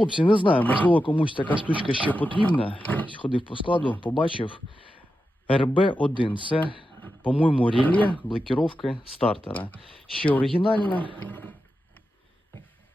Хлопці, не знаю, можливо, комусь така штучка ще потрібна. Ходив по складу, побачив. РБ1 це, по-моєму, реле блокировки стартера. Ще оригінальна.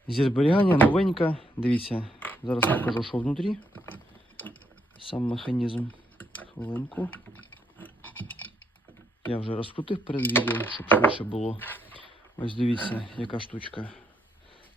Зі зберігання новенька. Дивіться, зараз покажу, що внутрі. Сам механізм. Хвилинку. Я вже розкрутив перед відео, щоб швидше було. Ось дивіться, яка штучка.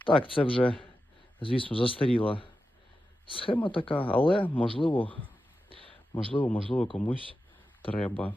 Так, це вже, звісно, застаріла схема така, але можливо, можливо, можливо, комусь треба.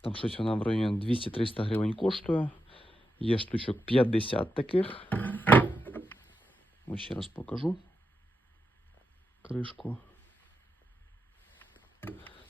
Там щось вона в районі 200-300 гривень коштує. Є штучок 50 таких. Ось ще раз покажу кришку.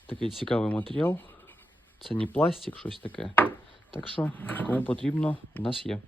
Такий цікавий матеріал. Це не пластик, щось таке. Так що, кому потрібно, у нас є.